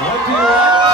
What do you want?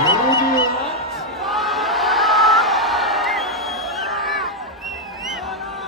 What do you want?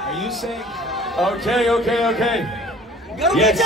Are you saying? Okay, okay, okay. Yes.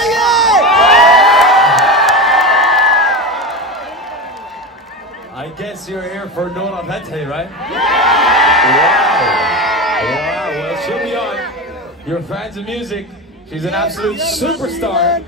I guess you're here for Nora Fatehi, right? Yeah! Wow. Wow, well she'll be on. You're fans of music. She's an absolute superstar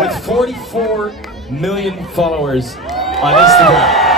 with 44 million followers on Instagram.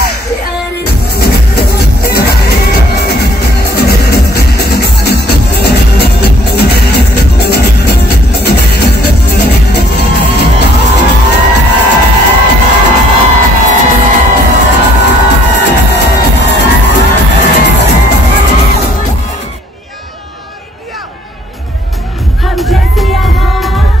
हम जैसे यहाँ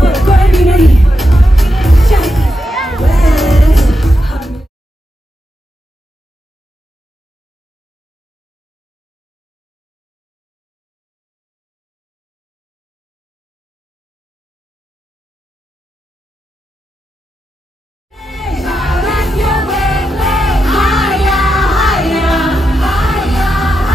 कोई भी नहीं।